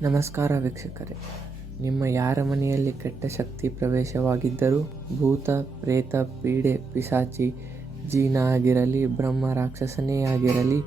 ನಮಸ್ಕಾರ ವೀಕ್ಷಕರೇ. ನಿಮ್ಮ ಯಾರ ಮನೆಯಲ್ಲಿ ಕೆಟ್ಟ ಶಕ್ತಿ ಪ್ರವೇಶವಾಗಿದ್ದರೂ ಭೂತ, ಪ್ರೇತ, ಪೀಡೆ, ಪಿಶಾಚಿ, ಜೀನ ಆಗಿರಲಿ, ಬ್ರಹ್ಮ, ರಾಕ್ಷಸನೇ ಆಗಿರಲಿ,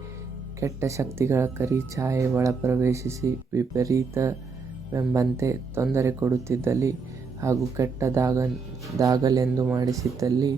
ಕೆಟ್ಟ ಶಕ್ತಿಗಳ ಕರಿ ಛಾಯೆ ಒಳ ಪ್ರವೇಶಿಸಿ ವಿಪರೀತವೆಂಬಂತೆ ತೊಂದರೆ ಕೊಡುತ್ತಿದ್ದಲ್ಲಿ ಹಾಗೂ ಕೆಟ್ಟದಾಗ ದಾಗಲೆಂದು ಮಾಡಿಸಿದ್ದಲ್ಲಿ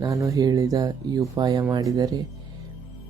ನಾನು ಹೇಳಿದ ಈ ಉಪಾಯ ಮಾಡಿದರೆ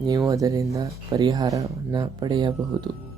ನೀವು ಅದರಿಂದ ಪರಿಹಾರವನ್ನು ಪಡೆಯಬಹುದು.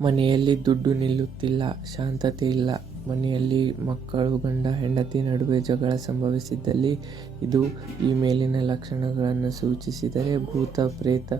ಮನೆಯಲ್ಲಿ ದುಡ್ಡು ನಿಲ್ಲುತ್ತಿಲ್ಲ, ಶಾಂತತೆ ಇಲ್ಲ. ಮನೆಯಲ್ಲಿ ಮಕ್ಕಳು, ಗಂಡ, ಹೆಂಡತಿ ನಡುವೆ ಜಗಳ ಸಂಭವಿಸಿದ್ದಲ್ಲಿ ಇದು ಈ ಮೇಲಿನ ಲಕ್ಷಣಗಳನ್ನು ಸೂಚಿಸಿದರೆ ಭೂತ, ಪ್ರೇತ,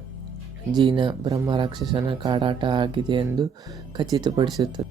ಜೀನ, ಬ್ರಹ್ಮ, ರಾಕ್ಷಸನ ಕಾಡಾಟ ಆಗಿದೆ ಎಂದು ಖಚಿತಪಡಿಸುತ್ತದೆ.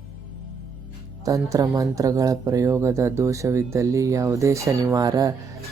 ತಂತ್ರ ಮಂತ್ರಗಳ ಪ್ರಯೋಗದ ದೋಷವಿದ್ದಲ್ಲಿ ಯಾವುದೇ ಶನಿವಾರ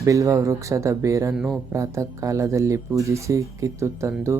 ಬಿಲ್ವ ವೃಕ್ಷದ ಬೇರನ್ನು ಪ್ರಾತಃ ಕಾಲದಲ್ಲಿ ಪೂಜಿಸಿ ಕಿತ್ತು ತಂದು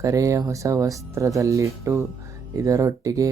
ಕರೆಯ ಹೊಸ ವಸ್ತ್ರದಲ್ಲಿಟ್ಟು ಇದರೊಟ್ಟಿಗೆ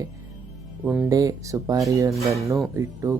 ಉಂಡೆ ಸುಪಾರಿಯೊಂದನ್ನು ಇಟ್ಟು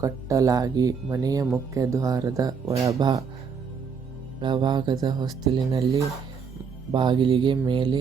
ಕಟ್ಟಲಾಗಿ ಮನೆಯ ಮುಖ್ಯ ದ್ವಾರದ ಒಳಭಾ, ಒಳಭಾಗದ ಹೊಸ್ತಿಲಿನಲ್ಲಿ ಬಾಗಿಲಿಗೆ ಮೇಲೆ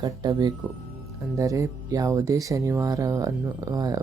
ಕಟ್ಟಬೇಕು. ಅಂದರೆ ಯಾವುದೇ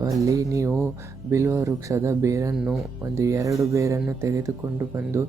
ಅಲ್ಲಿ ನೀವು ಬಿಲ್ವ ವೃಕ್ಷದ ಬೇರನ್ನು, ಒಂದು ಎರಡು ಬೇರನ್ನು ತೆಗೆದುಕೊಂಡು ಬಂದು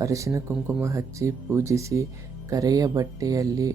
ಅರಿಶಿನ ಕುಂಕುಮ ಹಚ್ಚಿ ಪೂಜಿಸಿ ಕರೆಯ ಬಟ್ಟೆಯಲ್ಲಿ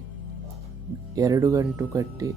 ಎರಡು ಗಂಟು ಕಟ್ಟಿ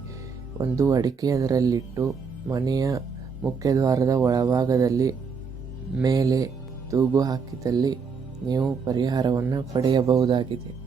ಒಂದು ಅಡಿಕೆ ಅದರಲ್ಲಿಟ್ಟು ಮನೆಯ ಮುಖ್ಯ ದ್ವಾರದ ಒಳಭಾಗದಲ್ಲಿ ಮೇಲೆ ತೂಗು ಹಾಕಿದಲ್ಲಿ ನೀವು ಪರಿಹಾರವನ್ನು ಪಡೆಯಬಹುದಾಗಿದೆ.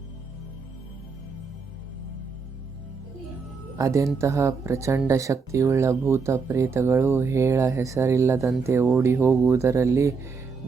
ಅದೆಂತಹ ಪ್ರಚಂಡ ಶಕ್ತಿಯುಳ್ಳ ಭೂತ ಪ್ರೇತಗಳು ಹೇಳ ಹೆಸರಿಲ್ಲದಂತೆ ಓಡಿ ಹೋಗುವುದರಲ್ಲಿ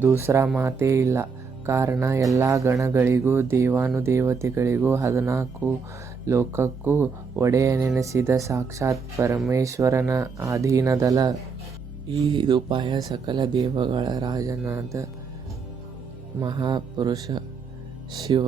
ದೂಸರ ಮಾತೇ ಇಲ್ಲ. ಕಾರಣ ಎಲ್ಲ ಗಣಗಳಿಗೂ, ದೇವಾನುದೇವತೆಗಳಿಗೂ, ಹದಿನಾಲ್ಕು ಲೋಕಕ್ಕೂ ಒಡೆಯನೆನಿಸಿದ ಸಾಕ್ಷಾತ್ ಪರಮೇಶ್ವರನ ಅಧೀನದಲ. ಈ ಉಪಾಯ ಸಕಲ ದೇವಗಳ ರಾಜನಾದ ಮಹಾಪುರುಷ ಶಿವ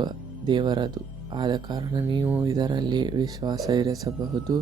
ದೇವರದು. ಆದ ಕಾರಣ ನೀವು ಇದರಲ್ಲಿ ವಿಶ್ವಾಸ ಇರಿಸಬಹುದು,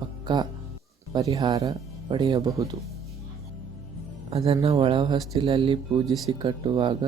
ಪಕ್ಕಾ ಪರಿಹಾರ ಪಡೆಯಬಹುದು. ಅದನ್ನು ಒಳಹೊಸ್ತಿಲಲ್ಲಿ ಪೂಜಿಸಿ ಕಟ್ಟುವಾಗ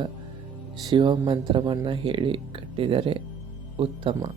ಶಿವ ಮಂತ್ರವನ್ನು ಹೇಳಿ ಕಟ್ಟಿದರೆ ಉತ್ತಮ.